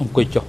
អង្គុយចុះ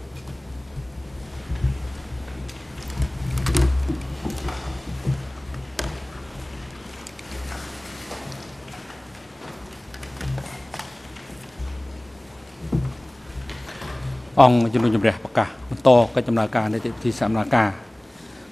អង្គជំនុំជម្រះប្រកាសបន្តកិច្ចដំណើរការនីតិវិធីសម្ដែងការ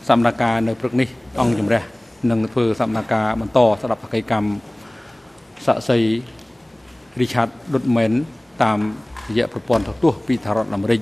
សម្ដែងការនៅព្រឹកនេះ អង្គជំរះនឹងធ្វើសម្ដែងការបន្តស្ដាប់សកម្មកម្មសាក់សី Richard Dutman តាម រយៈប្រព័ន្ធទូរទស្សន៍ពីសហរដ្ឋអាមេរិក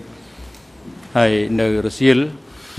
ហើយនៅរសៀល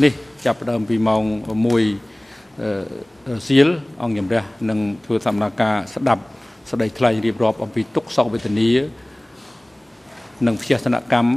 នេះចាប់ផ្ដើមពីម៉ោង1រសៀលអង្គជំរះនឹងធ្វើសម្ដែងការស្ដាប់ស្ដីថ្លែងរៀបរាប់អំពីទុកសោកវេទនានិងភស្តុនកម្ម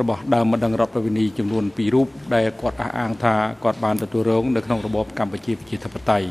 របស់ដើមម្ដងរដ្ឋប្រវិនីចំនួន2រូបដែលគាត់អះអាងថាគាត់បានទទួលរងនៅក្នុងរបបកម្ពុជាប្រជាធិបតេយ្យ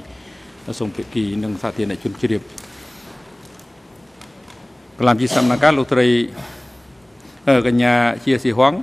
សូមភិក្ខីនិងសាធារណជនជ្រាបកលាមជាសំណាការលោកត្រី កញ្ញាជាស៊ីហង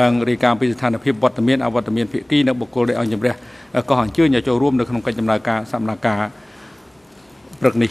ឡើងរាយការណ៍ពីស្ថានភាពវត្តមានអវត្តមានភិក្ខីនិងបុគ្គលដែលអង្គជំរះក៏អញ្ជើញឲ្យចូលរួមនៅក្នុងកិច្ចដំណើរការសំណាការព្រឹកនេះ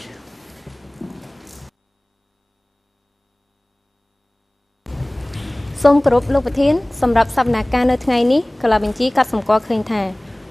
សូមគោរពលោកប្រធានសម្រាប់សវនាការនៅថ្ងៃនេះកលាបញ្ជីក៏សម្គាល់ឃើញថា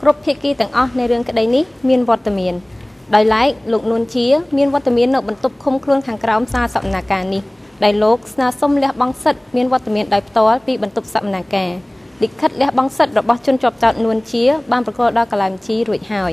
គ្រប់ភាគីទាំងអស់នៃរឿងក្តីនេះមានវត្តមានដោយឡែកលោកនួនជា មានវត្តមាននៅបន្ទប់ឃុំខ្លួនខាងក្រោមសាលសវនាការនេះ ដែលលោកស្នើសុំលះបង់សិទ្ធិមានវត្តមានដោយផ្ទាល់ពីបន្ទប់សវនាការលិខិតលះបង់សិទ្ធិរបស់ជនជាប់ចោតនួនជា បានប្រកាសដល់កលាបញ្ជីរួចហើយ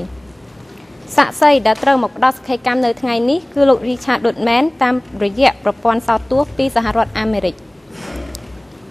សាក់សីដែលត្រូវមកផ្ដល់សក្ខីកម្មនៅថ្ងៃនេះគឺលោក Richard Dutman តាមរយៈប្រព័ន្ធសោតទស្សន៍ពីសហរដ្ឋអាមេរិក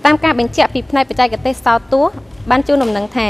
តាមការបញ្ជាក់ពីផ្នែកបច្ចេកទេសសោតទស្សន៍បានជូនដំណឹងថា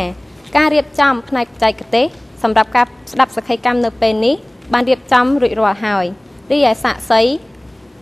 ការរៀបចំផ្នែកបច្ចេកទេសសម្រាប់ការស្ដាប់សក្ខីកម្មនៅពេលនេះបានរៀបចំរួចរាល់ហើយរីឯសាក់សី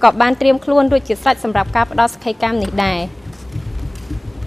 ក៏បានត្រៀមខ្លួនរួចជាស្រេចសម្រាប់ការផ្ដល់សក្ខីកម្មនេះដែរ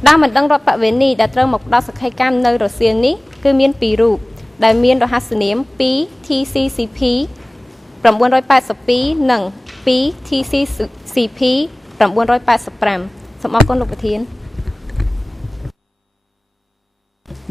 ដើមមិនដឹងរដ្ឋបវេនីដែលត្រូវមកផ្ដល់សក្ខីកម្មនៅរសៀលនេះគឺមាន2រូបដែលមានរហស្សនាម 2TCCP 982និង 2TCCP 985សូមអរគុណលោកប្រធាន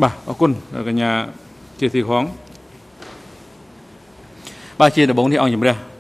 បាទអរគុណកញ្ញាជាទីខងបាទជាដំបងនេះអង្គជំរះ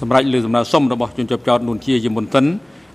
សម្រាប់លើសំណើសុំរបស់ជនជាប់ចោតនួនជាជាមុនសិន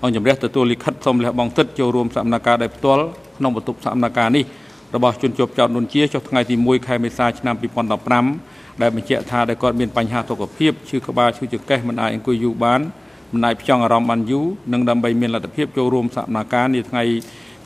អង្គជំរះទទួលលិខិតសុំលះបង់ទឹកចូលរួមសកម្មភាពដោយផ្ទាល់ក្នុងបន្ទប់សកម្មភាពនេះរបស់ជនជាប់ចោតនួនជាចុះថ្ងៃទី1ខែមេសាឆ្នាំ2015ដែលបញ្ជាក់ថាដែលគាត់មានបញ្ហាសុខភាពឈឺក្បាលឈឺចង្កេះមិនអាចអង្គុយយូរបានមិនអាចផ្ចង់អារម្មណ៍បានយូរនិងដើម្បីមានលទ្ធភាពចូលរួមសកម្មភាពនាថ្ងៃ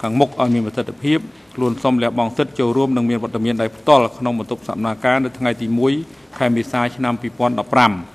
ខាងមុខឲ្យមានប្រសិទ្ធភាពខ្លួនសូមលះបង់សិទ្ធិចូលរួមនិងមានវត្តមានដោយផ្ទាល់ក្នុងបន្ទប់សកម្មភាពនៅថ្ងៃទី1ខែមេសាឆ្នាំ2015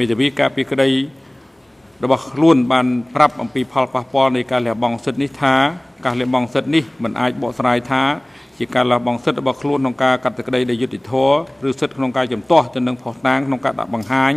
មេធាវីការពីក្តីរបស់ខ្លួនបានប្រាប់អំពីផលប៉ះពាល់នៃការលះបង់សិទ្ធិនេះថាការលះបង់សិទ្ធិនេះមិនអាចបកស្រាយថាជាការលះបង់សិទ្ធិរបស់ខ្លួនក្នុងការកាត់ក្តីដោយយុត្តិធម៌ឬសិទ្ធិក្នុងការជំទាស់ទៅនឹងផុសតាងក្នុងការដាក់បង្ហាញ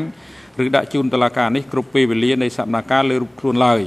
ឬដាក់ជូនតុលាការនេះគ្រប់ពេលវេលានៃសកម្មភាពលើរូបខ្លួនឡើយ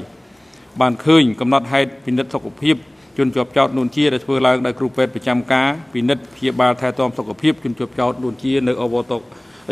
បានឃើញកំណត់ហេតុពិនិត្យសុខភាពជនជាប់ចោតនួនជាដែលធ្វើឡើងដោយគ្រូពេទ្យប្រចាំការពិនិត្យព្យាបាលថែទាំសុខភាពជនជាប់ចោតនួនជានៅអវត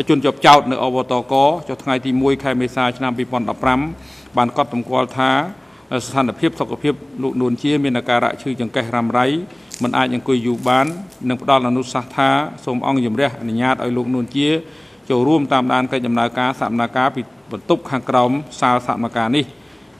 ជនជាប់ចោតនៅអវតកចុះថ្ងៃទី1ខែមេសាឆ្នាំ2015បានកត់សម្គាល់ថាស្ថានភាពសុខភាពលោកនួនជាមានអាការៈឈឺចង្កេះរ៉ាំរ៉ៃមិនអាចអង្គុយយូរបាននិងផ្ដល់អនុសាសន៍ថាសូមអង្គជំរះអនុញ្ញាតឲ្យលោកនួនជាចូលរួមតាមដានកិច្ចដំណើរការសកម្មភាពពីបន្ទប់ខាងក្រោមសាលសកម្មភាពនេះ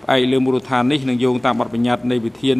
ផ្អែកលើមូលដ្ឋាននេះនឹងយោងតាមបទបញ្ញត្តិនៃវិធាន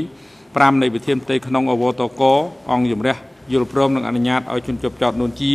81 5នៃវិធានផ្ទៃក្នុងអវតកអង្គជំរះយល់ព្រមនឹងអនុញ្ញាតឲ្យជនជាប់ចោតនួនជា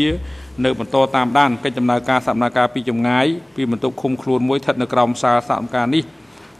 នៅបន្តតាមដានកិច្ចដំណើរការសកម្មភាពពីចម្ងាយពីបន្ទប់ឃុំខ្លួនមួយស្ថិតនៅក្រោមសាលសកម្មភាពនេះ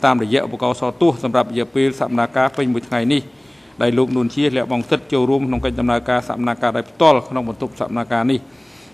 តាមរយៈឧបករណ៍សោទស្សន៍សម្រាប់រយៈពេលសកម្មភាពពេញមួយថ្ងៃនេះដែលលោកនួនជាលះបង់សិទ្ធិចូលរួមក្នុងកិច្ចដំណើរការសកម្មភាពដោយផ្ទាល់ក្នុងបន្ទប់សកម្មភាពនេះ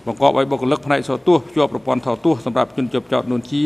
បង្កប់ឲ្យបុគ្គលិកផ្នែកសោទស្សន៍ជាប់ប្រព័ន្ធថោទស្សន៍សម្រាប់ជនជាប់ចោតនួនជា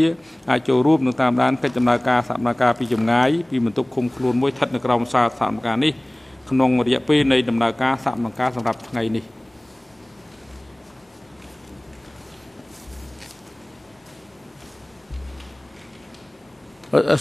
អាចចូលរួមនឹងតាមដានកិច្ចដំណើរការសកម្មភាពពីចម្ងាយពីបន្ទប់ឃុំខ្លួនមួយស្ថិតនៅក្រោមសាលសកម្មភាពនេះក្នុងរយៈពេលនៃដំណើរការសកម្មភាពសម្រាប់ថ្ងៃនេះ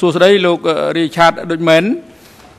សួស្តីលោករីឆាតដូចមែន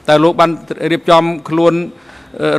តើលោកបានរៀបចំខ្លួន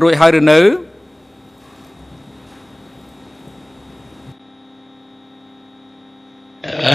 រួចហើយឬនៅ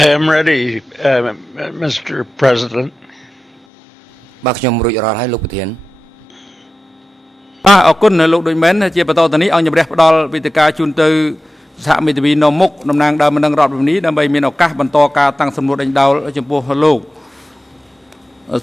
I am ready, uh, Mr. President. បាទខ្ញុំរួចរាល់ហើយលោកប្រធានបាទអរគុណលោកដូចមែនជាបន្តទៅនេះអង្គជំរះផ្ដល់វិទ្យការជូនទៅសហមេធាវីនៅមុខតំណាងដើមមិននឹងរដ្ឋវិនីដើម្បីមានឱកាសបន្តការតាំងសំណួរដេញដោលចំពោះលោក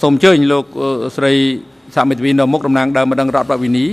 សូមអញ្ជើញលោកស្រីសហមិត្តវីនៅមុខតំណាងដើមម្ដងរដ្ឋបវិនី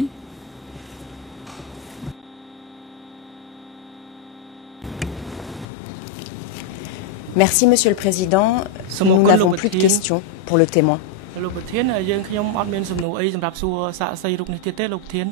Merci, Monsieur le Président. Son Nous mot n'avons comme plus de le questions pour le témoin. លោកប្រធានយើងខ្ញុំអត់មានសំណួរអីសម្រាប់សួរសាកសីរូបនេះទៀតទេលោកប្រធាន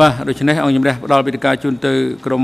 បាទដូច្នេះអង្គជំរះផ្ដល់វេទិកាជូនទៅក្រម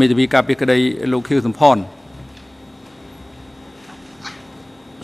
មេធាវីការពារក្តីលោកខៀវសំផន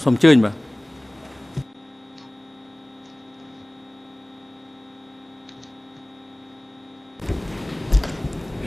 សូមអញ្ជើញបាទ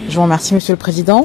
Je vous remercie, Monsieur le Président.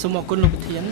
សូមអរគុណលោកប្រធាន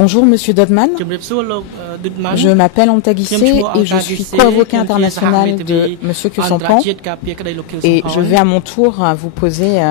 Bonjour, Monsieur Dodman. ជំរាបសួរលោកឌុតម៉ាន់ Je m'appelle Anta Guissé et je suis co-avocat international de Monsieur អន្តរ Kusampan. ជាតិការពារក្តីលោកខៀវសំ Et ផន je vais à mon tour euh, vous poser euh,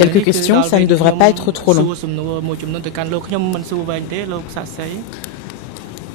quelques questions. Ça ne devrait pas être trop សួ long. រសំណួរមួយចំនួនទៅកាន់លោកខ្ញុំមិនសួរវែងទេលោកសាកសី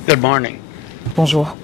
Good morning. Bonjour.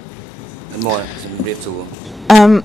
Euh,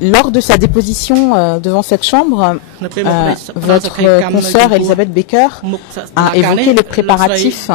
lors de sa déposition euh, devant cette Chambre, euh, votre consoeur Elisabeth Baker a évoqué les préparatifs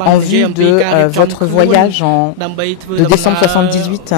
en vue de votre voyage en, de décembre 78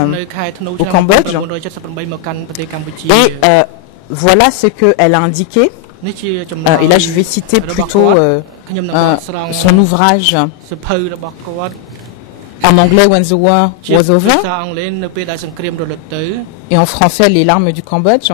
au Cambodge. Et voilà ce qu'elle a indiqué. et là, je vais citer plutôt son ouvrage en anglais, When the War Was Over. Et en français, Les larmes du Cambodge.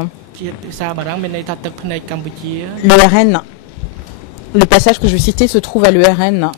L'ERN le passage que je citais se trouve à l'ERN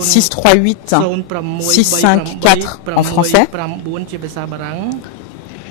638 654 en français.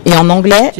et en anglais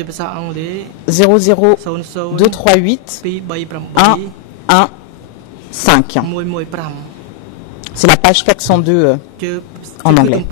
00238 115. C'est la page 402 euh, en anglais.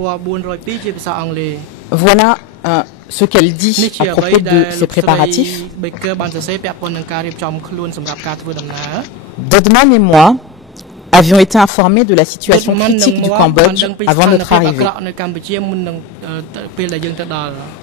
Voilà euh, ce qu'elle dit à propos de ces préparatifs. Dodman et moi avions été informés de la situation critique du Cambodge avant notre arrivée.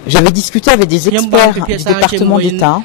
J'avais discuté avec des experts du département d'État,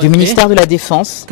du ministère de la Défense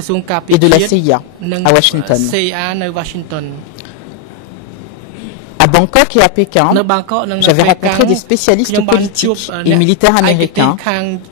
et de la CIA à Washington. À Bangkok et à Pékin, j'avais rencontré des spécialistes politiques et militaires américains,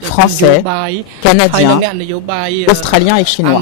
français, canadiens, australiens et chinois.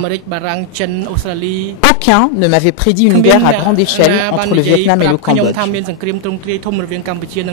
Aucun ne m'avait prédit une guerre à grande échelle entre le Vietnam et le Cambodge.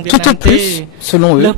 Tout au plus, selon eux,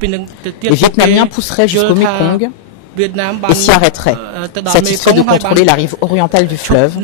les Vietnamiens pousseraient jusqu'au Mekong et s'y arrêterait, satisfait de contrôler la rive orientale du fleuve,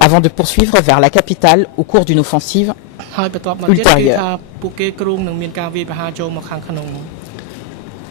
avant de poursuivre vers la capitale au cours d'une offensive ហើយបន្ទាប់មកទៀតគឺ Ultérieur. ថាពួកគេគ្រោងនឹងមានការវាយប្រហារចូលមកខាងក្នុង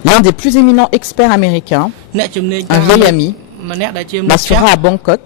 L'un des plus éminents experts américains, អ្នកជំនាញ un vieil ami, ម្នាក់ដែលជាមិត្តភក្តិ m'assura à Bangkok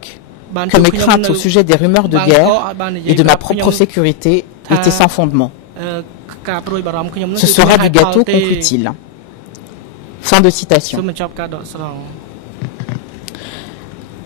បាន que ជួប mes ខ្ញុំ craintes នៅ au sujet des rumeurs de បាងកក guerre ឲ្យបាននិយាយ et de ប្ ma រាប់ខ្ញុំ propre sécurité Ah. étaient sans fondement. អឺការព្រួយបារម្ភខ្ញុំនោះ Ce គឺ sera គ្មានហេ du តុផល gâteau, ទេ conclut-il. Fin de សូម citation. បញ្ចប់ការដកស្រង់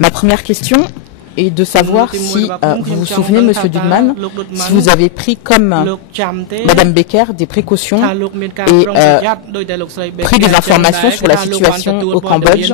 Ma première question et de savoir si euh, vous vous souvenez, Monsieur Dudman, si vous avez pris comme Madame Becker des précautions et euh, pris des informations sur la situation au Cambodge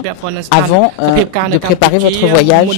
avant euh, de préparer votre voyage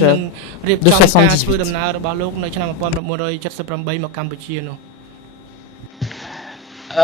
de 78.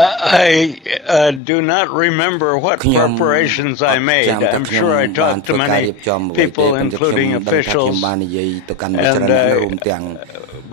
Uh, I uh, do not remember what ខ្ញុំ preparations I អត់ made. ចាំតែ I'm ខ្ញុំ sure I បាន talked ធ្វើ to ការរៀ many បចំអ្វីទេ people, ប៉ុន្តែខ្ញុំ including ដឹងថាខ្ញុំ officials, បាននិយាយទៅកាន់ and វិចារណៈ uh, រួមទាំង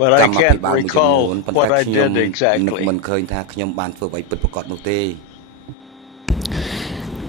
but I កម្មភិ can't បាលមួយចំនួ recall នប៉ុន្ what តែ I ខ្ញុំ did នឹក exactly. មិនឃើញថាខ្ញុំបានធ្វើអ្វីពិតប្រាកដនោះទេ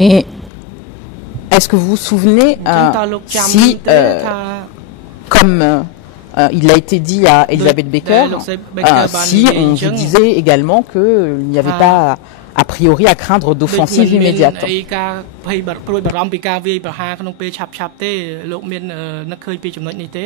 Et est-ce que vous vous souvenez អញ្ចឹង euh, តើលោកចាំ si, ទេ euh, ថា comme euh, euh, il a été dit à Elisabeth de- Baker, Elisabeth Baker euh, ban si niya on yung vous jung- disait également qu'il n'y avait Ah. pas a priori à craindre ដូច d'offensive មិនមាន immédiate. អីការភ័យបារព្រួយបារម្ភពីការវាយប្រហារក្នុងពេលឆាប់ឆាប់ទេលោកមានអឺនឹកឃើញពីចំណុចនេះទេ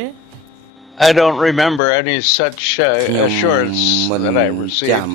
I don't remember any such ខ្ញុំ uh, assurance មិន that I ចាំ received.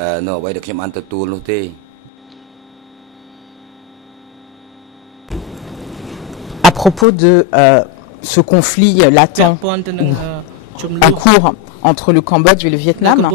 អឺនៅអ្វីដែលខ្ញុំបានទទួលនោះទេ À propos de euh, ce conflit latent en cours entre le Cambodge et le Vietnam.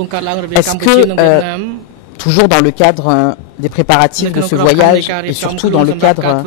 Est-ce que, euh, toujours dans le cadre euh, des préparatifs de ce voyage et surtout dans le cadre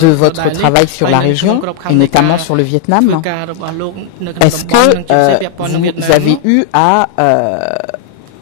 de votre travail sur la région et notamment sur le Vietnam, est-ce que euh, vous avez eu à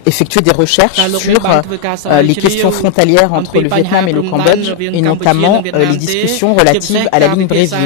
effectuer des recherches sur euh, les questions frontalières entre le Vietnam et le Cambodge, et notamment euh, les discussions relatives à la ligne Brévier.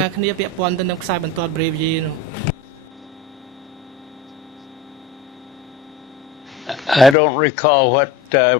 I don't recall what uh,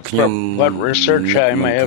what research I may.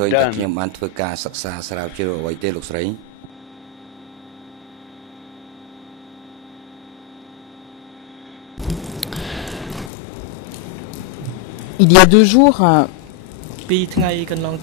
il y a deux jours,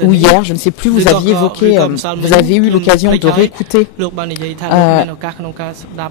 ou hier, je ne sais plus, vous aviez évoqué, vous avez eu l'occasion de réécouter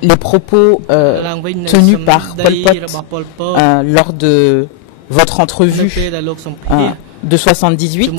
les propos tenus par Pol Pot lors de votre entrevue de 78,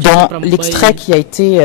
dans l'extrait qui a été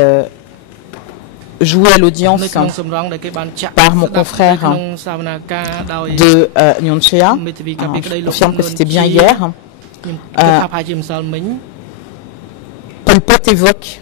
joué à l'audience par mon confrère de Nyonchea. Je confirme que c'était bien hier. Ah. Pol évoque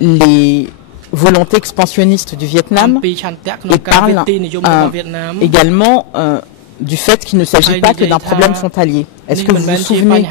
les volontés expansionnistes du Vietnam et parle euh, également euh, du fait qu'il ne s'agit pas que d'un problème frontalier. Est-ce que vous vous souvenez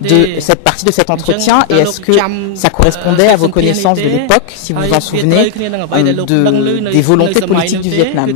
de cette partie de cet entretien et est-ce que ça correspondait à vos connaissances de l'époque, si vous vous en souvenez, euh, des volontés politiques du Vietnam.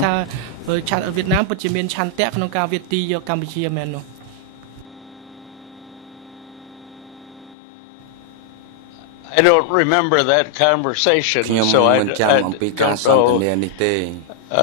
I don't remember that conversation, ខ្ញុំ so I, មិនចាំ I អំពីការ don't សន្ទនា know. នេះទេ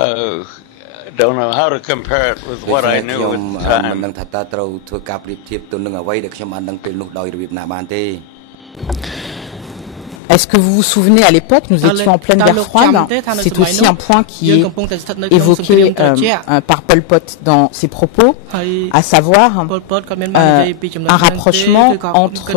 Uh, don't know how to compare it with ដូ what ច្ I នេះ knew ខ្ញុំ at the អឺមិនដឹង time. ថាតើត្រូវធ្វើការប្រៀបធៀបទៅនឹងអ្វីដែលខ្ញុំបានដឹងពេលនោះដោយរបៀបណាបានទេ Est-ce que vous vous souvenez, à l'époque, nous étions en pleine guerre froide. C'est aussi un point qui est évoqué euh, euh, par Pol Pot dans ses propos, à savoir euh, un rapprochement entre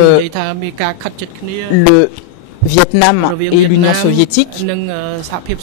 le Vietnam et l'Union soviétique.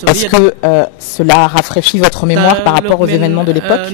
Est-ce que cela rafraîchit votre mémoire par rapport aux événements de l'époque?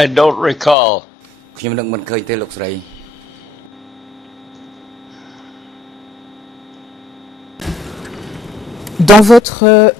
I don't recall. ខ្ញុំនឹកមិនឃើញទេលោកស្រី Dans votre euh,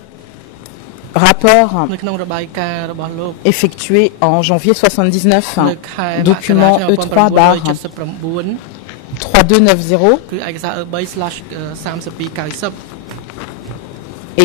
rapport នៅក្នុងរបាយការណ៍របស់លោក effectué en janvier 79, នៅខែ document មករា E3 barre 1979 3290 គឺឯកសារ E3/3290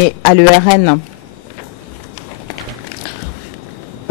et à l'ERN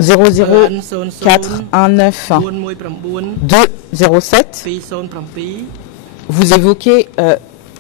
00419207. Vous évoquez euh,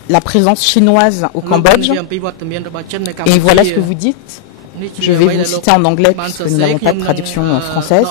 la présence chinoise au Cambodge. Et voilà ce que vous dites. Je vais vous citer en anglais parce nous n'avons pas de traduction française.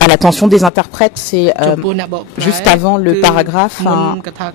À l'attention des interprètes, c'est euh, juste avant le paragraphe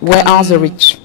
Where are the rich?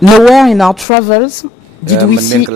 Nowhere in our travels did we see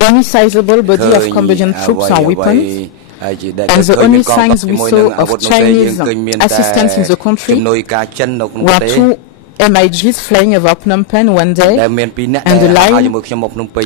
any sizable body of Cambodian troops or weapons. And the only signs we saw of Chinese assistance in the country were two MIGs flying over Phnom Penh one day and the line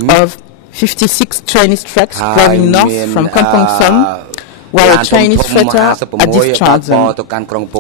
of 56 Chinese trucks driving north from Kampong Som where a Chinese freighter had discharged them.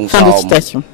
Fin de citation.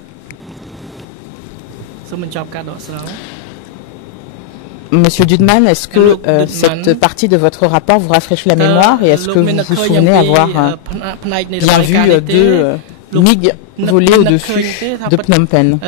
Monsieur Dudman, est-ce que euh, cette partie de votre rapport vous rafraîchit la mémoire et est-ce que vous vous souvenez avoir euh, euh bien vu euh, deux euh, MiG volés au-dessus de Phnom Penh.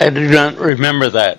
I do not remember that.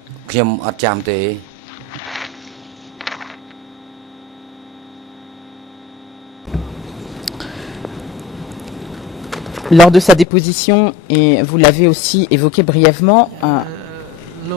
Lors de sa déposition, et vous l'avez aussi évoqué brièvement, euh,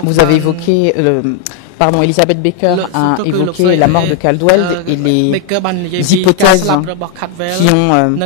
vous avez évoqué, euh, pardon, Elisabeth Baker a évoqué la mort de Caldwell et les hypothèses qui ont euh,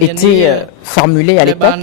été formulées à l'époque.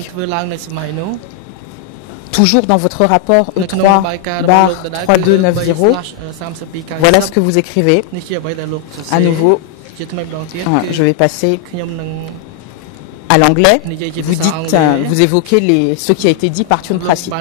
Toujours dans votre rapport E3 bar 3290, voilà ce que vous écrivez. À nouveau, je vais passer à l'anglais, vous dites, vous évoquez les, ce qui a été dit par Chun Prasit.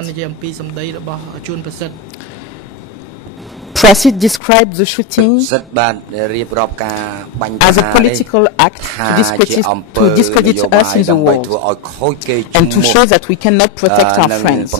Prasit described the shooting. As a political act to discredit, to discredit us in the world. and to show that we cannot protect our friends.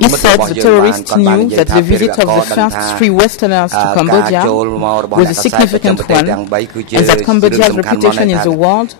He said the terrorists knew that the visit of the first three Westerners to Cambodia was a significant one and that Cambodia's reputation in the world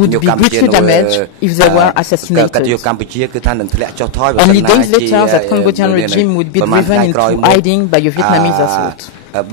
would be greatly damaged if they were assassinated. Only days later, that Cambodian regime would be driven into hiding by a Vietnamese assault.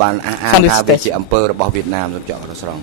បានអះអាងថាវាជាអំពើរបស់វៀតណាមសំចកស្រង់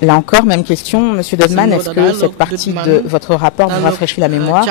Là encore, même question, Monsieur Dodman, est-ce que cette partie de votre rapport vous rafraîchit la mémoire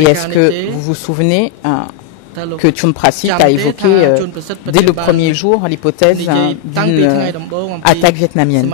Et est-ce que vous vous souvenez euh, que Chun Prasit a évoqué euh, dès le premier jour l'hypothèse euh, d'une attaque vietnamienne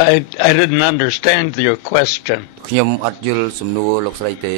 I, I didn't understand your question. ខ្ញុំអត់យល់សំណួរលោកស្រីទេ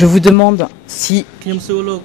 Je vous demande si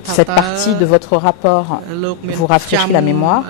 cette partie de votre rapport vous rafraîchit la mémoire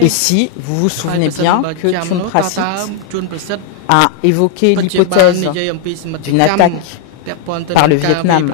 et si vous vous souvenez bien que Chun Prasit a évoqué l'hypothèse d'une attaque par le Vietnam,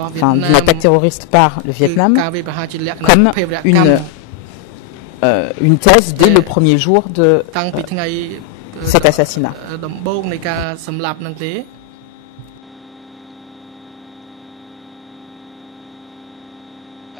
enfin d'une attaque terroriste par le Vietnam, comme une euh, une thèse dès le premier jour de euh, cet assassinat.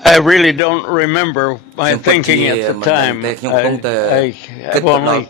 I really don't remember my thinking at the time. I, I, only,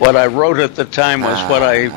what I wrote at the time was what I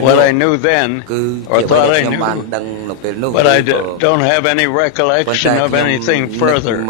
what I knew then or thought I knew. But I don't have any recollection of anything further.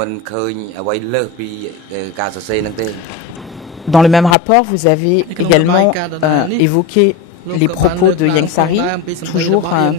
Dans le même rapport, vous avez également euh, évoqué les propos de Yang Sari, toujours euh,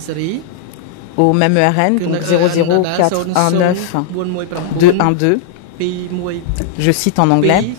au même ERN, donc 00419-212. Je cite en anglais.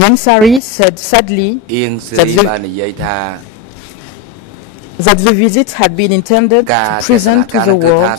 Yansari said sadly អៀងសេរីបាននិយាយថា that the visit had been intended to present to the world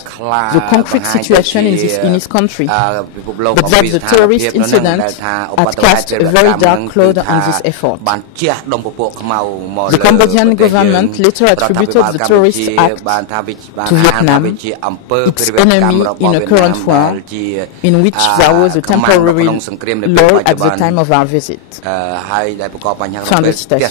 the concrete situation in, this, in his country, but that the terrorist incident had cast a very dark cloud on this effort. The Cambodian government later attributed the terrorist act to Vietnam, its enemy in a current war, in which there was a temporary lull at the time of our visit.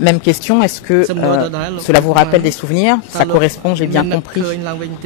Même question, est-ce que euh, cela vous rappelle des souvenirs? Ça correspond, j'ai bien compris,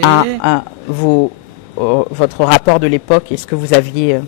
à, à vos, euh, votre rapport de l'époque et ce que vous aviez euh,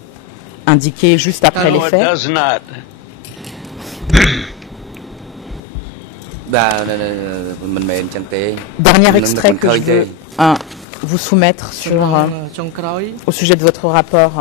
indiqué juste après les faits? Dernier extrait que je veux vous soumettre sur, au sujet de votre rapport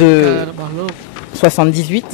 de 78.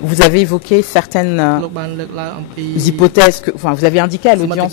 Vous avez évoqué certaines hypothèses, que, enfin, vous avez indiqué à l'audience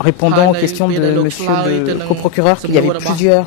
répondant aux questions de monsieur le coprocureur qu'il y avait plusieurs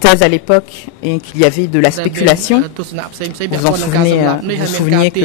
thèses à l'époque et qu'il y avait de la spéculation. Vous en souvenez, vous souvenez que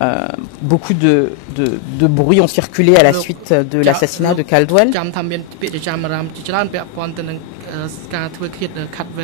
euh, beaucoup de, de, de, bruit ont circulé à la suite de l'assassinat de Caldwell.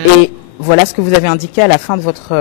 Et voilà ce que vous avez indiqué à la fin de votre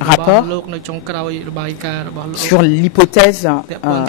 rapport sur l'hypothèse euh,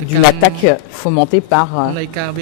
d'une attaque fomentée par euh,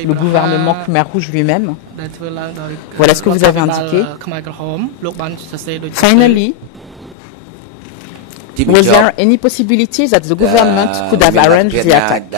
le gouvernement Khmer Rouge lui-même. Voilà ce que vous avez indiqué. Finally, Was there any possibility that the government could have arranged the attack?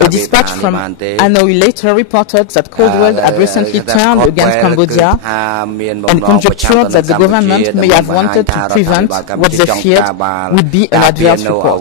A dispatch from Hanoi later reported that Coldwell had recently turned against Cambodia and conjectured that the government may have wanted to prevent what they feared would be an adverse report.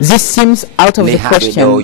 This seems out of the question.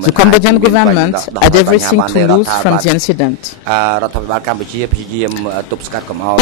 The Cambodian government had everything to lose from the incident.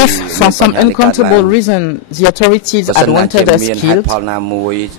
If some uncountable reason the authorities had wanted us killed,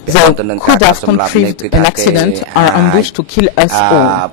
they could have contrived an accident or ambush to kill us all.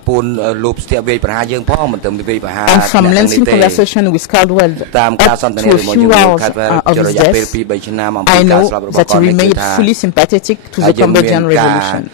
And from lengthy conversation with Caldwell up to a few hours uh, of his death, I know that he remained fully sympathetic to the Cambodian revolution.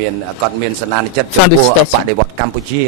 មានគាត់មានសន្តានចិត្តចំពោះបដិវត្តកម្ពុជា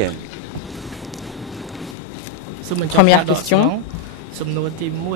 Première question.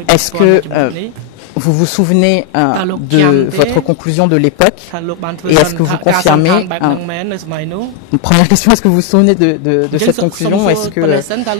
Est-ce que euh, vous vous souvenez euh, de votre conclusion de l'époque et est-ce que vous confirmez euh, Première question, est-ce que vous vous souvenez de, de, de cette conclusion Est-ce que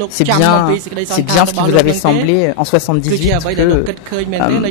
c'est bien, c'est bien ce qui vous avait semblé en 78 que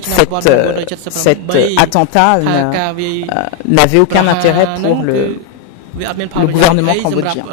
cette, cet attentat n'avait aucun intérêt pour le, le gouvernement cambodgien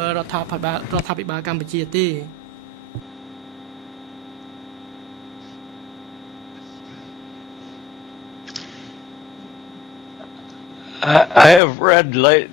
I have read late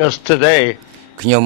just today ខ្ញុំ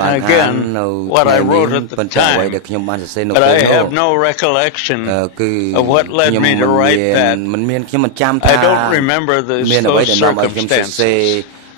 បានអាននៅ what I wrote at the time ដែលខ្ញុំបានសរសេរនៅ but I have no recollection គឺ of what led me to write that មិនមានខ្ញុំមិនចាំថា I don't remember the មានអ្វីដែលនាំឲ្យខ្ញុំសរសេរ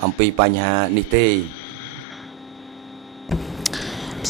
អំពីបញ្ហានេះទេ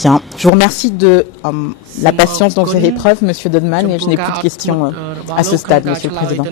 Bien, je vous remercie de euh, la patience dont vous avez preuve, Monsieur Dodman, et je n'ai plus de questions euh, à ce stade, Monsieur le Président.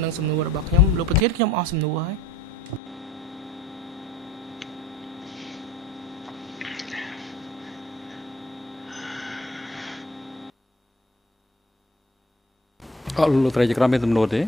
អត់លោកត្រីចក្រមមានសំណួរទេ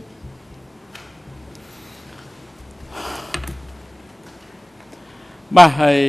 បាទហើយ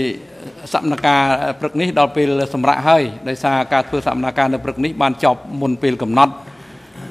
សកម្មភាពព្រឹកនេះដល់ពេលសម្រាប់ហើយដោយសារការធ្វើសកម្មភាពនៅព្រឹកនេះបានចប់មុនពេលកំណត់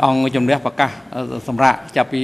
អង្គជំនះប្រកាសសម្រាប់ចាប់ពី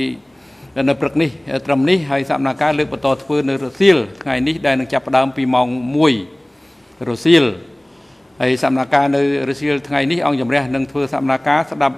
នៅព្រឹកនេះត្រឹមនេះហើយសកម្មភាពលើកបន្តធ្វើនៅរសៀលថ្ងៃនេះដែលនឹងចាប់ផ្ដើមពីម៉ោង1រសៀលហើយសកម្មភាពនៅរសៀលថ្ងៃនេះអង្គជំនះនឹងធ្វើសកម្មភាពស្ដាប់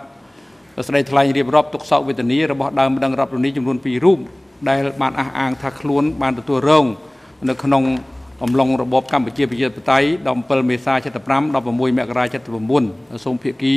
ស្ដីថ្លែងរៀបរាប់ទុកសោកវេទនារបស់ដើមម្ដងរដ្ឋរនីចំនួន2រូបដែលបានអះអាងថាខ្លួនបានទទួលរងនៅក្នុងអំឡុងរបបកម្ពុជាប្រជាធិបតេយ្យ17មេសា75 16មករា79សូមភាគី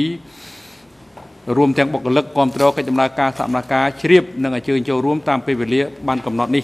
រួមទាំងបុគ្គលិកគ្រប់គ្រងកិច្ចដំណើរការសកម្មភាពជ្រាបនិងអញ្ជើញចូលរួមតាមពេលវេលាបានកំណត់នេះ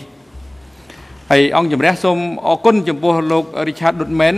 ហើយអង្គជំរះសូមអរគុណចំពោះលោក Richard Dutman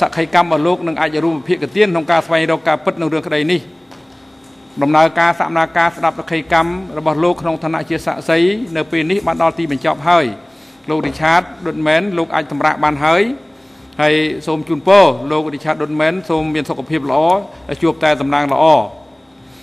សក្ខីកម្មរបស់លោកនឹងអាចរួមវិភាគទានក្នុងការស្វែងរកការពិតនៅរឿងក្តីនេះ ដំណើរការសកម្មភាពស្ដាប់សក្ខីកម្មរបស់លោកក្នុងឋានៈជាសាក្សីនៅពេលនេះបានដល់ទីបញ្ចប់ហើយលោក Richard Dutman លោកអាចសម្រាកបានហើយហើយសូមជូនពរលោក Richard Dutman សូមមានសុខភាពល្អជួបតែតំណាងល្អ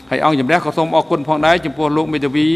ហើយអង្គជំរះក៏សូមអរគុណផងដែរចំពោះលោកមេធាវី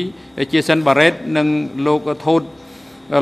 ជាសិនបារ៉េតនិងលោកថូត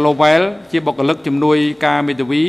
ឡូវែលជាបុគ្គលិកជំនួយការមេធាវី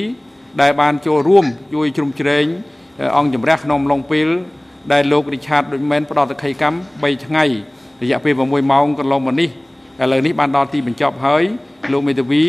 ដែលបានចូលរួមជួយជ្រោមជ្រែងអង្គជំរះក្នុងអំឡុងពេល ដែលលោករីឆាតដូចមែនផ្ដល់តក្កកម្ម3ថ្ងៃរយៈពេល6ម៉ោងកន្លងមកនេះឥឡូវនេះបានដល់ទីបញ្ចប់ហើយលោកមេធាវី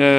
អឺ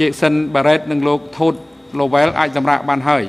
ជេកសិនបារ៉េតនិងលោកថូតឡូវែលអាចសម្រាប់បានហើយ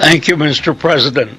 Thank you Mr President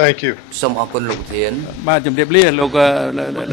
Thank you សូមអរគុណលោកប្រធានបាទជំរាបលាលោក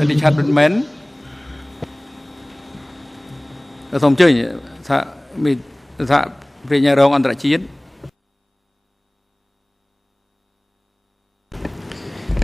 លីឆាត់វិនមែនសូមអញ្ជើញថា មានសហប្រញ្ញារងអន្តរជាតិ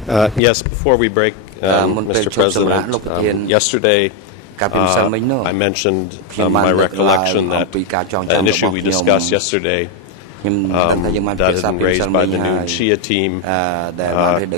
Uh, yes, before we break, um, Mr. President, um, yesterday uh, I mentioned um, my recollection that an issue we discussed yesterday um, that had been raised by the new Chia team uh,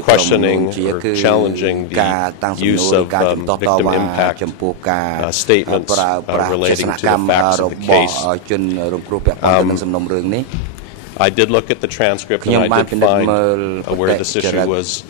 questioning or challenging the use of um, victim impact uh, statements uh, relating to the facts of the case. Um, I did look at the transcript and I did find where this issue was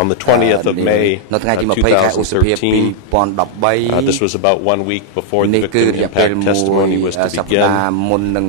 on the 20th of May uh, 2013. Uh, this was about 1 week before the victim impact testimony was to begin មុននឹង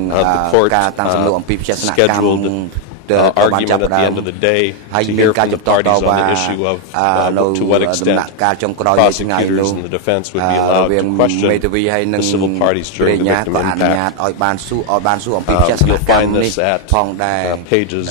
ការតាំងសំណួរអំពីផ្ទះស្នាក់កម្ម uh, uh argument at the end of the day to hear the parties on the issue of uh, to what extent uh, prosecutors uh, the defense would be allowed to question the civil parties during the victim impact. Um, you'll find this at uh, pages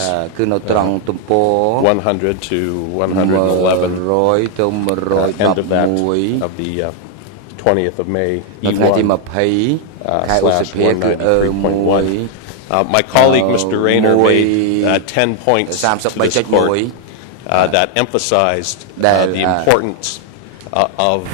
100 to 111, uh, end of that, of the 20th of May, E1, uh, slash 193.1. Uh, my colleague, Mr. Rayner, made uh, 10 points to this court uh, that emphasized the importance of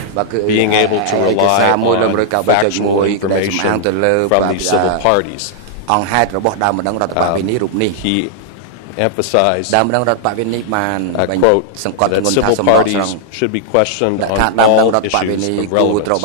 being able to rely on factual information from these civil parties. អង្គហេតុរបស់ដើមម្ដងរដ្ឋបាលពេលនេះរូបនេះ emphasized uh, quote, that civil parties should be questioned on all issues of relevance,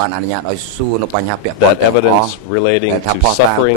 that evidence relating to suffering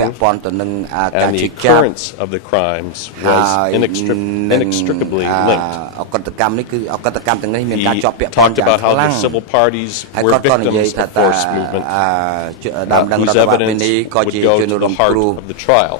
and the occurrence of the crimes was inextricably linked. He talked about how the civil parties were victims of the forced movement, uh, whose evidence would go to the heart of the trial.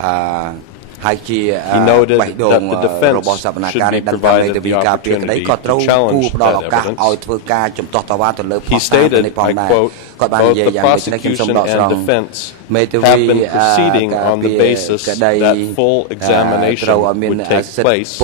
ហើយជាបេះដូងរបស់សវនកម្មនៃដឹងថាមេធាវីការពារក្តីក៏ត្រូវគូផ្ដល់ឱកាសឲ្យធ្វើការជំទាស់តវ៉ាទៅលើផុសតាងនេះផងដែរគាត់បាននិយាយយ៉ាងដូចនេះខ្ញុំសូមដកស្រង់ have been proceeding on the basis that full examination would take place.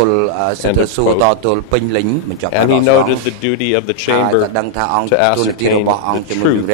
And he noted the duty of the chamber to ascertain the truth,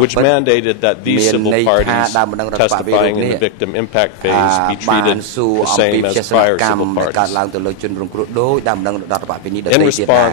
which mandated that these civil parties testifying in the victim impact phase be បានសួរអំពីវិជាស្ថានកម្មដែលកើតឡើងទៅលើជនរងគ្រោះដោយដើមដឹងរដ្ឋបាលពេលនេះដល់ទីទៀតដែរ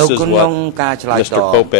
នៅក្នុងការឆ្លើយតប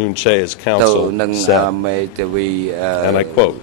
Nunche's counsel នឹងមេធាវី and I quote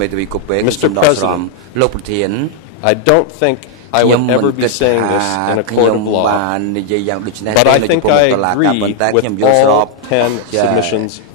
មេធាវីកូពេសំដៅស្រមលោកប្រធាន I don't think I would ever be saying this in a court of law បាននិយាយយ៉ាងដូចនេះនៅក្នុងតុលាការប៉ុន្តែខ្ញុំយល់ស្រប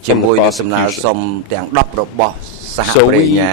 ជាមួយនឹងសំណើសុំទាំង10របស់ សហប្រញ្ញា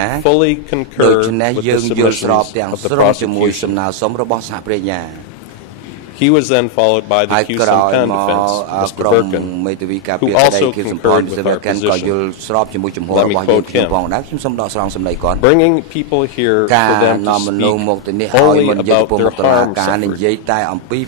ដូច្នេះយើងយល់ស្របទាំងស្រុងជាមួយសំណើសុំរបស់សហប្រញ្ញា He was then followed by the Q Sampan defense, Mr. Birkin, who also concurred with our position. Let me quote him. Bringing people here for them to speak only about their harm suffered,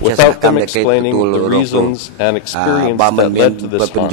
without them explaining the reasons and experience that led to this harm,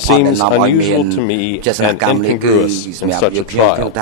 seems unusual to me and incongruous in such a trial.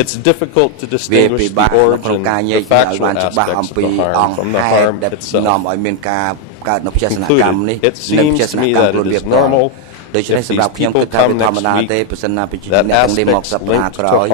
It's difficult to distinguish the origin, the factual aspects of the harm អង្គហេតុដែលនាំឲ្យមានការកើតនៅផ្ទះសនកម្មនេះនៅផ្ទះសនកម្មរបៀបដូច្នេះសម្រាប់ខ្ញុំគិតថាវាធម្មតាទេប្រសិនណាប្រជាអ្នកទាំងនេះមកសប្តាហ៍ក្រោយ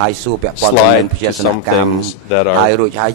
ហើយសួរពាក់ព័ន្ធនឹងផ្ទះសនកម្មហើយរួចហើយ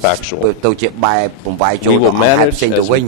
ទៅជាបែបបំវាយចូលទៅអង្គហេតុផ្សេងទៅវិញ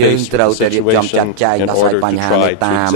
យើងត្រូវតែរៀបចំចាត់ចែងដោះស្រាយបញ្ហានេះតាម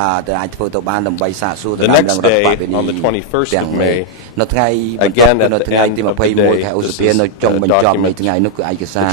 អឺតែអាចធ្វើទៅបានដើម្បីសាកសួរទៅតាមនឹងរដ្ឋបាលនេះទាំងនៅ ថ្ងៃបន្ទាប់នៅថ្ងៃទី21ខែឧសភានៅចុងបញ្ចប់នៃថ្ងៃនោះគឺឯកសារ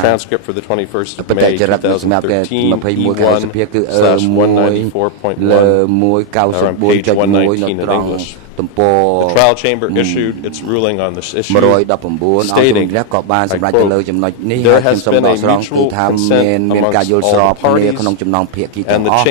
បច្ចចរិតសម្រាប់ថ្ងៃ21ខែឧសភាគឺអឺ1លើ194.1នៅត្រង់ ទំព័រ The trial chamber issued its ruling on this issue 119អង្គជំនះក៏បានសម្រេចទៅលើចំណុចនេះហើយខ្ញុំសូមបកស្រាយគឺថាមានមានការយល់ស្របគ្នាក្នុងចំណងភាគីទាំងអស់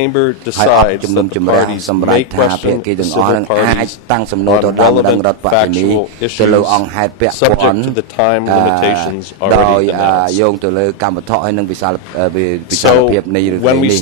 ហើយអង្គជំនុំជម្រះសម្រេចថាភាគីទាំងអស់នឹងអាចតាំងសំណួរទៅដល់ម្ដងរដ្ឋបព្វនីទៅលើអង្គហេតុពាក់ព័ន្ធដោយយោងទៅលើកម្មវត្ថុហើយនិងវិសាលវិសាលភាពនៃរឿងនេះ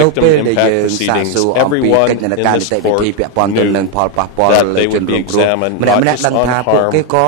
នៅពេលដែលយើងសាកសួរអំពីកិច្ចដំណើរការនីតិវិធីពាក់ព័ន្ធទៅនឹងផលប៉ះពាល់ល់លើជនរងគ្រោះម្នាក់ម្នាក់ដឹងថាពួកគេក៏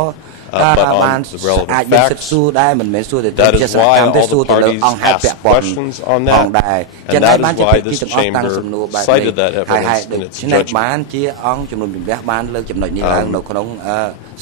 បានអាចមានសិទ្ធិសួរដែរមិនមែនសួរតែទៅជាសកម្មទេសួរទៅលើអង្គហេតុពាក់ព័ន្ធផងដែរចឹងហើយបានជាភាគីទាំងអស់តាំងសំណួរបែបនេះហើយហើយដូច្នេះបានជាអង្គជំនុំជម្រះបានលើកចំណុចនេះឡើងនៅក្នុង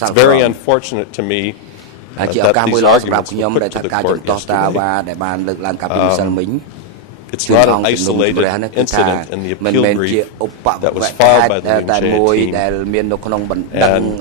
សារព័ត៌មាន unfortunate to me ហើយជាឱកាសមួយល្អសម្រាប់ខ្ញុំដែលថាការជំទាស់តាវ៉ាដែលបានលើកឡើងកាលពីម្សិលមិញ it's not an isolated incident in the appeal brief that was filed by the team. And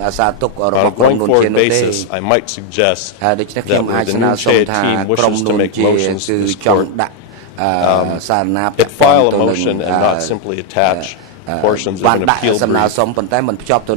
on a going forward basis, I might suggest that where the Nunche team wishes to make motions to this court, um, it file a motion and not simply attach portions of an appeal brief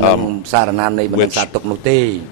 um, which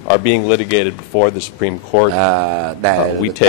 are being litigated before the Supreme Court. Uh, we take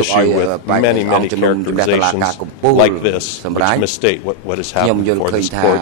issue with many, many characterizations like this, which misstate what, what has happened before this court.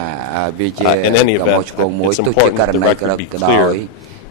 Uh, in any event, it's important that the record be clear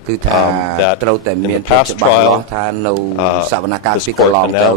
គឺថាត្រូវតែមានភាពច្បាស់លាស់ថានៅសវនកម្មពីកន្លងទៅ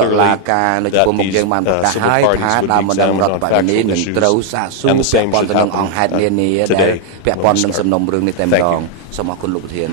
តុលាការនៅចំពោះមុខយើងបានប្រកាសហើយថាដើមបណ្ដឹងរដ្ឋបាលនេះនឹងត្រូវសាកសួរពាក់ព័ន្ធទៅនឹងអង្គហេតុនានាដែលពាក់ព័ន្ធនឹងសំណុំរឿងនេះតែម្ដងសូមអរគុណលោកប្រធាន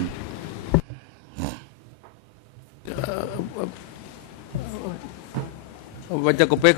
វិញទៅកូពេក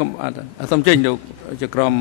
សូមចេញលោកជាក្រុម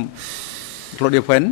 Claudia Fen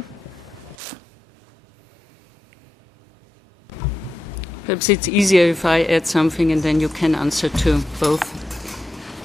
perhaps it's easier if I add something and then you can answer to both.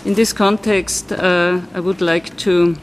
In this context, uh, I would like to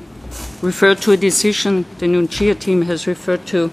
refer to a decision the Nunchia team has referred to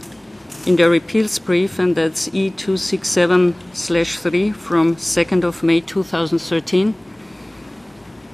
in their appeals brief, and that's E267-3 from 2nd of May 2013.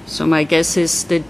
So my guess is that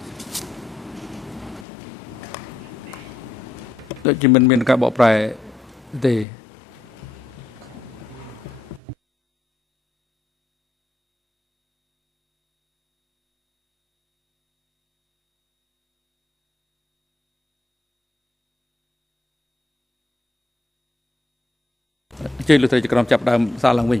ជើញលោកត្រីចក្រមចាប់ដើមសារឡើងវិញ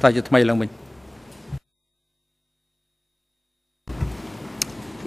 សារជាថ្មីឡើងវិញ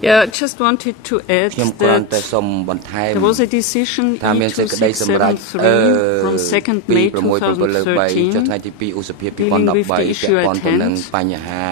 Yeah, I just wanted to add that there was a decision in 2673 from 2nd May 2013 dealing the issue at hand,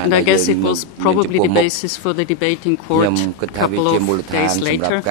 and I guess it was probably the basis for the debate in court a couple of days later.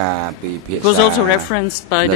It was also referenced by the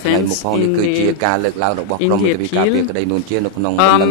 defense in the, appeal. Um,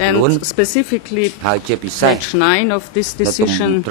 and specifically, page 9 of this decision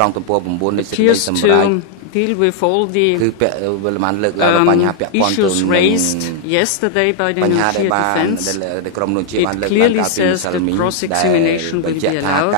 appears appears to deal with all the um, issues raised yesterday by the nuclear defense. It clearly says that cross-examination will be allowed.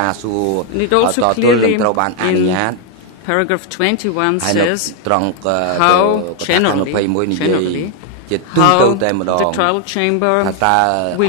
And it also clearly in paragraph 21 says how generally, generally ជាទូទៅតែម្ដងថាតើ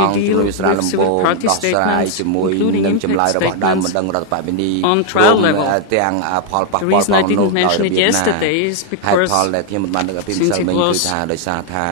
អង្គជំនួយស្រាវសម្បូរដោះស្រាយជាមួយនឹងចម្លើយរបស់ដើមបណ្ដឹងរដ្ឋបវេនីទាំងផលប៉ះពាល់ផងនោះដោយរបៀបណាហេតុផលដែលខ្ញុំមិនបានដឹកអភិម្សិលមិញគឺថាដោយសារថា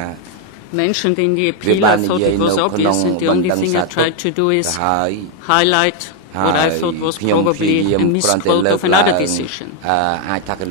mentioned in the appeal, I thought it was obvious, and the only thing I tried to do is highlight what I thought was probably a misquote of another decision.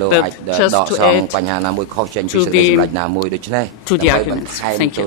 But just to add to the, to the arguments. Thank you.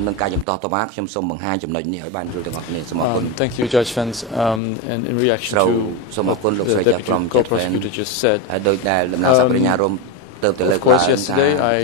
Um, thank you, Judge Fens. Um, and in reaction to what the Deputy Co-Prosecutor just said, um, ទៅទៅលើក្បាលថា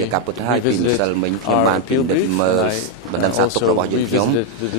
ជាការពុតហើយពីម្សិលមិញខ្ញុំបានពិនិត្យមើលបណ្ដឹងសាទុករបស់យើងខ្ញុំ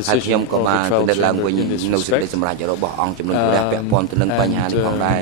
ហើយខ្ញុំក៏បានពិនិត្យឡើងវិញនៅសេចក្តីសម្រេចរបស់អង្គជំនុំជម្រះពាក់ព័ន្ធទៅនឹងបញ្ហានេះផងដែរ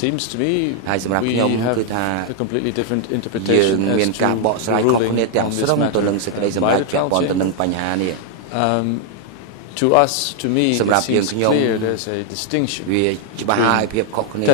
seems to me ហើយសម្រាប់ខ្ញុំគឺថា completely different interpretation យើងមានការបកស្រាយខុសគ្នាទាំងស្រុងទៅនឹងសេចក្តីសម្រេចពាក់ព័ន្ធទៅនឹងបញ្ហានេះ to us to me សម្រាប់យើងខ្ញុំ there's a distinction វាច្បាស់ហើយភាពខុសគ្នា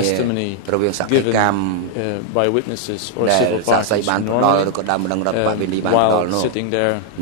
រវាងសកម្មកម្ម by witnesses or civil សាក្សីបានផ្ដល់ឬក៏ដើមម្ដងរដ្ឋបវេនីបានផ្ដល់នោះ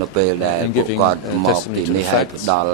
នៅពេលដែលពួកគាត់មកទីនេះហើយផ្ដល់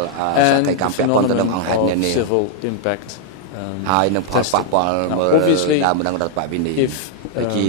សកម្មកម្មពាក់ព័ន្ធទៅនឹងអង្គហេតុនានា ហើយនឹងផលប៉ះពាល់មើលដើមម្ដងរដ្ឋបវេនីជា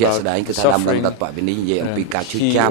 ជាស្ដែងគឺថាដើមម្ដងរដ្ឋបវេនីនិយាយអំពីការឈឺចាប់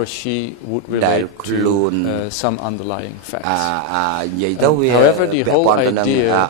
ដែលខ្លួន some underlying facts អានិយាយទៅវាពាក់ព័ន្ធទៅនឹង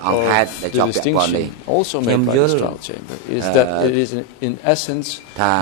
អង្គហេតុដែលជាប់ពាក់ព័ន្ធនេះ also made by the trial chamber is that it is in essence ថា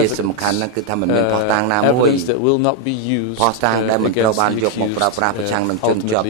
ជាសំខាន់ហ្នឹងគឺថាมันមានផុសតាងណាមួយ that will not be used ផុសតាងដែលមិនត្រូវបានយកមកប្រើប្រាស់ប្រឆាំងនឹងជនជាប់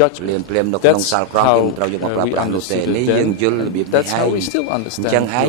ចោតលៀនភ្លាមនៅក្នុងសាលក្រមគឺមិនត្រូវយកមក ប្រើប្រាស់នោះទេនេះយើងយល់របៀបនេះឯងអញ្ចឹងឯង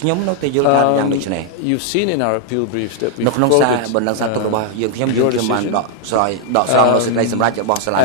ខ្ញុំនៅតែយល់ថាយ៉ាងដូចនេះ You've seen in our appeal briefs that we នៅក្នុងសារបណ្ដឹងសាទុករបស់យើងខ្ញុំយើងខ្ញុំបានដកស្រ័យដកស្រង់នៅសេចក្តីសម្រេចរបស់សាលា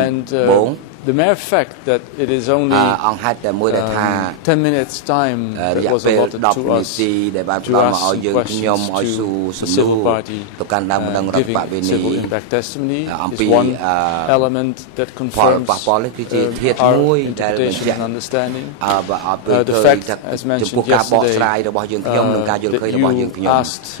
បង the mere fact that it is only um, 10 minutes time that was allotted to us to ask questions to the civil party uh, giving civil impact testimony is one element that confirms uh, our interpretation and understanding. Uh, the fact, as mentioned yesterday, uh, that you asked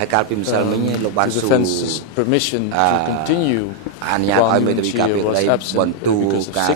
um, the defense's permission to continue while Munchia was absent because of សាកសួរនៅ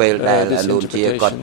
ពេលដែលលោកជាគាត់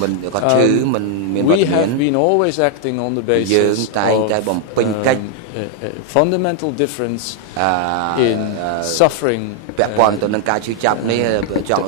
មិនគាត់ឈឺមិនមានវត្តមាន been always acting on the basis យើងតែងតែបំពេញកិច្ច fundamental difference in suffering ពាក់ព័ន្ធទៅនឹងការឈឺចាប់នេះចង់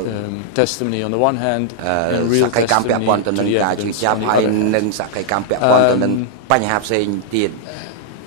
testimony on the one hand and real សកម្មពាក់ព័ន្ធទៅនឹងការឈឺចាប់ហើយនិងសកម្មពាក់ព័ន្ធទៅនឹងបញ្ហាផ្សេងទៀត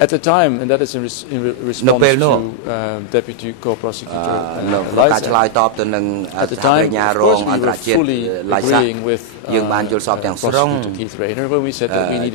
At the time, and that is in, res, in response no, no. to uh, Deputy Co-Prosecutor uh, uh, នៅការឆ្លើយតបទៅនឹងស្ថាបនិកការរងអន្តរជាតិ At the time, of course, we were fully agreeing with យើងបានយល់សពទាំងស្រុង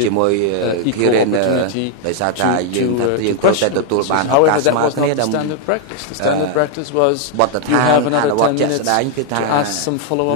ជាមួយ Kirin ដោយសារថាយើងថាយើងត្រូវតែទទួលបានឱកាសស្មើគ្នាដើម្បីបទដ្ឋានអនុវត្តជាក់ស្ដែងគឺថា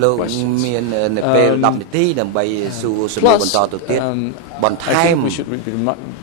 លោកមាននៅពេល10នាទីដើម្បីសួរសំណួរបន្តទៅទៀតបន្ថែម we should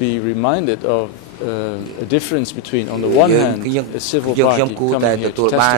be reminded of uh, a difference between on the one hand a civil party coming here to testify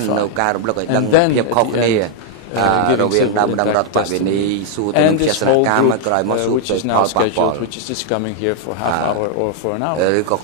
រវាងដើមដឹងរដ្ឋបវេនីសួរទៅនឹងជាសនកម្មក្រោយមកសួរទៅផលប៉ះពាល់ which is just coming here for half hour or for an hour ឬក៏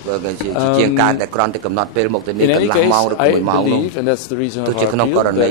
ជាការដែលគ្រាន់តែកំណត់ពេលមកទៅនេះកន្លះម៉ោងឬ1ម៉ោងនោះទោះជាក្នុងករណី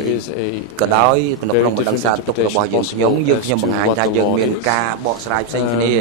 ក៏ដោយក្នុងក្នុងបណ្ដឹងសារទុករបស់យើងខ្ញុំយើងខ្ញុំបង្ហាញថាយើងមានការបកស្រាយផ្សេងគ្នា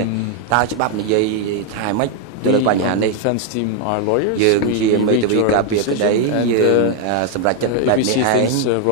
តើច្បាប់និយាយថាម៉េច ទៅលើបញ្ហានេះយើងជាមេធាវីការពារក្តីយើងសម្រាប់ចិត្តបែបនេះឯ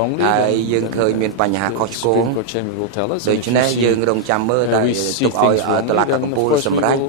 ងហើយយើងឃើញមានបញ្ហាខុសឆ្គងដូច្នេះយើងរងចាំមើលតែទុកឲ្យតឡាការកំពូលសម្រាប់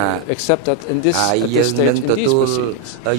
ហើយយើងនឹងទទួល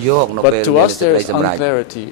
យកនៅពេលមានសេចក្តីសម្រេច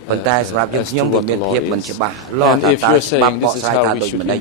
ប៉ុន្តែសម្រាប់យើងខ្ញុំវាមានភាពមិនច្បាស់លាស់ថាតើច្បាប់បកស្រាយថាដូចម្ដេច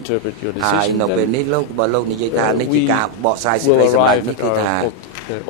ហើយនៅពេលនេះលោកបើលោកនិយាយថានេះជាការបកស្រាយសេចក្តីសម្រេចនេះគឺថា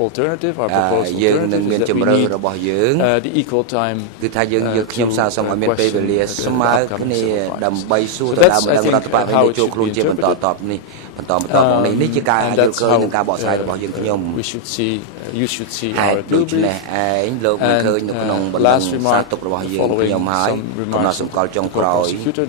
alternative our proposal យើងនឹងមានជំរឿរបស់យើង the equal time គឺថាយើងយកខ្ញុំសាសុំឲ្យមានពេលវេលាស្មើគ្នាដើម្បីសួរទៅដើមដឹងរដ្ឋបាលនេះចូលខ្លួនជាបន្តតបនេះបន្តបន្តមកនេះនេះជាការយល់ឃើញនឹងការបកស្រាយរបស់យើងខ្ញុំ we should see you should see ហើយដូច្នេះឯងលោកមិនឃើញនៅក្នុងបណ្ដឹងសារទុករបស់យើងខ្ញុំហើយកំណត់សម្គាល់ចុងក្រោយ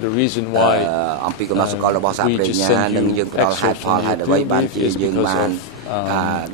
the reason why អំពីកំណត់សម្គាល់របស់សាប្រញ្ញានិងយើងផ្ដល់ហេតុផលហេតុអ្វីបានជាយើងបានការ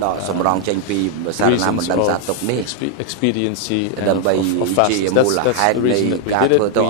ដកសម្រងចេញពីសារណាបណ្ដឹងសារទុកនេះ expediency ដើម្បីជាមូលហេតុនៃការធ្វើទៅ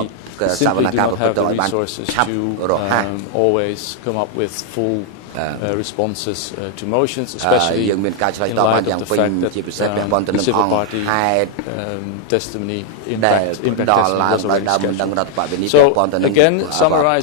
សវនកម្មប្រព្រឹត្តទៅឲ្យបានឆាប់រហ័ស always come up with full uh, responses uh, to motions especially យើងមានការឆ្លើយតបបានយ៉ាងពេញជាពិសេសពាក់ព័ន្ធទៅនឹងអង្គហេតុ testimony impact impact ដល់ឡើងដោយដើមមិនដឹងរដ្ឋបវេនីពាក់ព័ន្ធទៅនឹង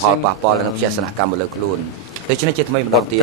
ផលប៉ះពាល់និងជាសនកម្មលើខ្លួន ដូច្នេះជាថ្មីម្ដងទៀត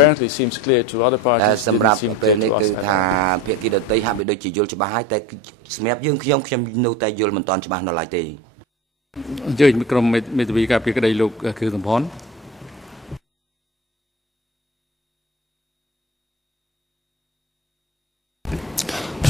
សម្រាប់ពេលនេះគឺថាភាគីដតីហាក់បីដូចជាយល់ច្បាស់ហើយតែសម្រាប់យើងខ្ញុំខ្ញុំនៅតែយល់មិនទាន់ច្បាស់នៅឡើយទេអញ្ជើញក្រុមមេធាវីការពីក្តីលោកគឺសំផន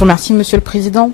Je remercie Monsieur le Président.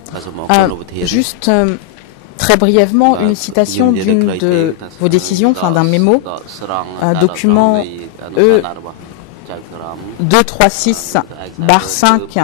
Euh, juste euh, très brièvement une citation d'une de vos décisions, enfin d'un mémo, un document E 236 bar 5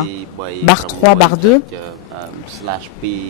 bar 3 bar 2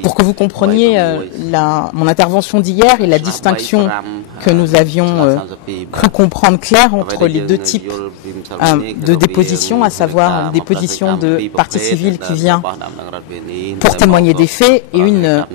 pour que vous compreniez euh, la, mon intervention d'hier et la distinction que nous avions euh, cru comprendre claire entre les deux types euh, de déposition, à savoir une déposition de partie civile qui vient pour témoigner des faits et une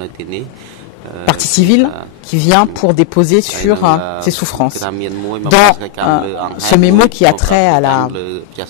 partie civile qui vient pour déposer sur euh, ses souffrances. Dans euh, ce mémo qui a trait à la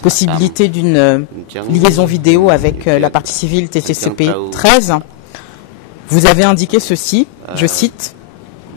possibilité d'une euh, liaison vidéo avec la partie civile TCCP 13, vous avez indiqué ceci, je cite,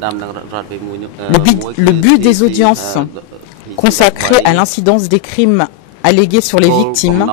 le but, des audiences consacrées à l'incidence des crimes allégués sur les victimes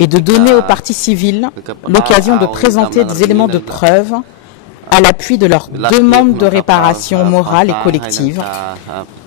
est de donner aux parties civiles l'occasion de présenter des éléments de preuve à l'appui de leur demande de réparation morale et collective.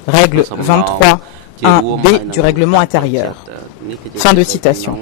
Règle 23 1b du règlement intérieur. Fin de citation.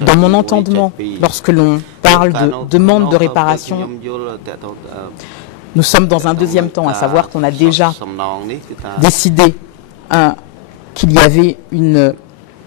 Dans mon entendement, lorsque l'on parle de demande de réparation, nous sommes dans un deuxième temps, à savoir qu'on a déjà décidé qu'il y avait une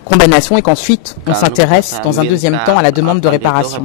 condamnation et qu'ensuite on s'intéresse dans un deuxième temps à la demande de réparation.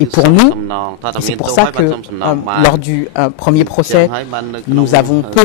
Et pour nous, c'est pour ça que euh, lors du euh, premier procès, nous avons peu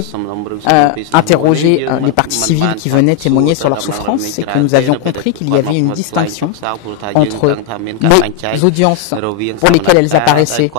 euh, interrogé les parties civiles qui venaient témoigner sur leur souffrance et que nous avions compris qu'il y avait une distinction entre les audiences pour lesquelles elles apparaissaient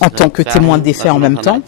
en tant que témoins des faits en même temps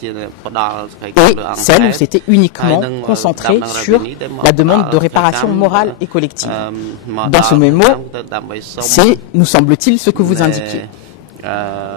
et celles où c'était uniquement concentré sur la demande de réparation morale et collective dans ce mémo, c'est, nous semble-t-il, ce que vous indiquez.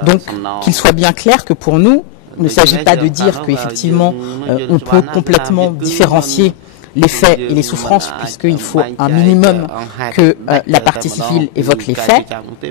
Donc, qu'il soit bien clair que pour nous, il ne s'agit pas de dire qu'effectivement, euh, on peut complètement différencier les faits et les souffrances, puisqu'il faut un minimum que la partie civile évoque les faits,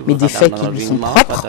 mais des faits qui lui sont propres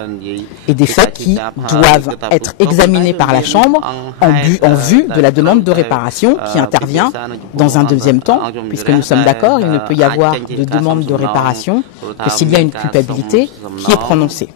et des faits qui doivent être examinés par la Chambre en, en vue de la demande de réparation qui intervient dans un deuxième temps, puisque nous sommes d'accord, il ne peut y avoir de demande de réparation que s'il y a une culpabilité qui est prononcée.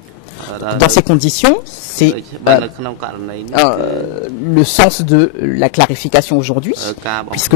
Dans ces conditions, c'est euh, euh, le sens de la clarification aujourd'hui, puisque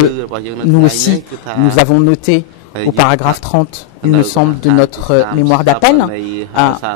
nous aussi, nous avons noté au paragraphe 30, il me semble, de notre mémoire d'appel,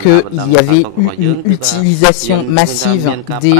qu'il y avait eu une utilisation massive des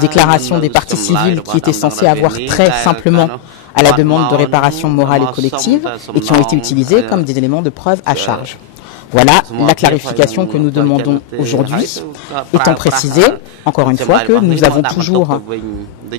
déclarations des parties civiles qui étaient censées avoir très simplement à la demande de réparation morale et collective et qui ont été utilisées comme des éléments de preuve à charge. Voilà la clarification que nous demandons aujourd'hui, étant précisé, encore une fois, que nous avons toujours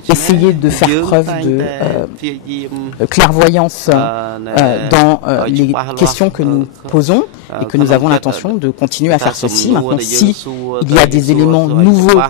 essayé de faire preuve de euh, clairvoyance euh, dans euh, les questions que nous posons et que nous avons l'intention de continuer à faire ceci. Maintenant, si il y a des éléments nouveaux,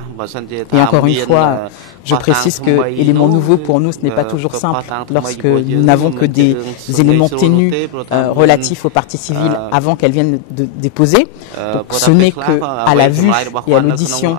et encore une fois, je précise que éléments nouveaux pour nous, ce n'est pas toujours simple lorsque nous n'avons que des éléments ténus relatifs aux parties civiles avant qu'elles viennent de déposer. Donc, ce n'est que à la vue et à l'audition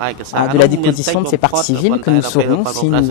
de la déposition de ces parties civiles que nous saurons si nous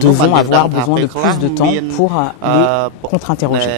devons avoir besoin de plus de temps pour les contre-interroger.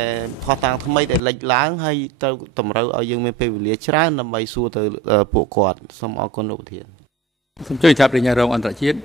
សូមជួយចាប់រិញ្ញារងអន្តរជាតិ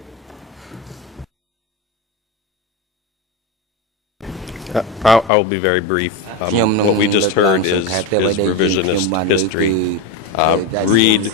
I'll, I'll be very brief. Um, what we just heard is, is revisionist history. Uh, read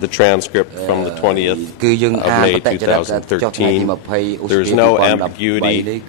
the transcript from the 20th of May 2013. There's no ambiguity.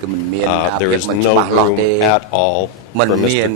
Uh, there is no room at all មិនមាន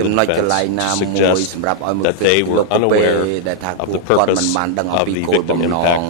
ចំណុចកន្លែងណាមួយសម្រាប់ឲ្យមកពីលោកកូបេដែលថាពួកគាត់មិនបានដឹងអំពីគោលបំណង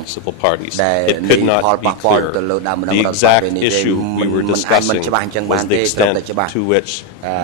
ដែលមានផលប៉ះពាល់ទៅលើដើមដំណើររបស់ពេលនេះទេមិនអាចមិនច្បាស់អញ្ចឹងបានទេត្រឹមតែច្បាស់ to the extent to which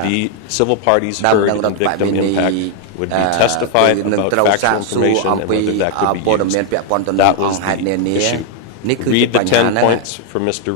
the civil parties heard and victim impact would be testified about factual information and whether that could be used. That was the issue. នេះគឺជាបញ្ហាហ្នឹង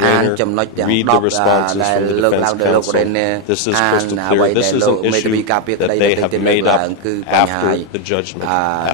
អានចំណុចទាំង10ដែលលើកឡើងដោយលោក Rainer អានអ្វីដែលលោកមេធាវីការពារក្តីដែលទៅលើកឡើងគឺបញ្ហា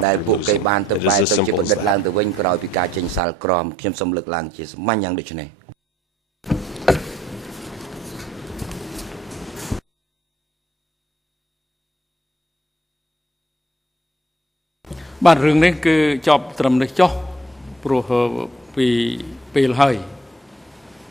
ដែលពួកគេបានទៅបែរទៅជាបណ្ឌិតឡើងទៅវិញក្រោយពីការចេញសាលក្រមខ្ញុំសូមលើកឡើងជាសម្ញយ៉ាងដូចនេះបាទរឿងនេះគឺចប់ត្រឹមនេះចុះព្រោះ ពីពេលហើយ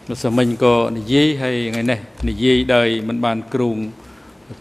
លោកសមិញក៏និយាយហើយថ្ងៃនេះនិយាយដោយមិនបានគ្រូង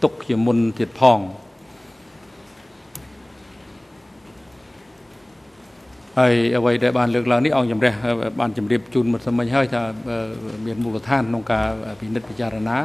ទុកជាមុនទៀតផងហើយអ្វីដែលបានលើកឡើងនេះអង្គជំរះបានជម្រាបជូនមកសមិញហើយថាមានមូលដ្ឋានក្នុងការពិនិត្យពិចារណា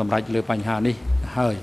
សម្រាប់លើបញ្ហានេះហើយ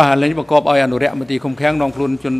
បាទឥឡូវនេះបង្កប់ឲ្យអនុរិយមន្ត្រីឃុំឃាំងនាំខ្លួនជន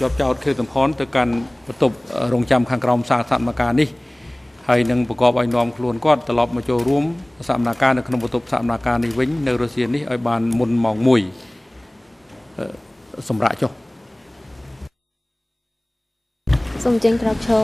ជាប់ចោតខេត្តសំផនទៅកាន់បន្ទប់រងចាំខាងក្រោមសាសមការនេះហើយនឹងបង្កប់ឲ្យនាំខ្លួនគាត់ត្រឡប់មកចូលរួមសមការនៅក្នុងបន្ទប់សមការនេះវិញនៅរុស្ស៊ីនេះឲ្យបានមុនម៉ោង1សម្រាប់ចុះសូមចេញក្រោកឈរ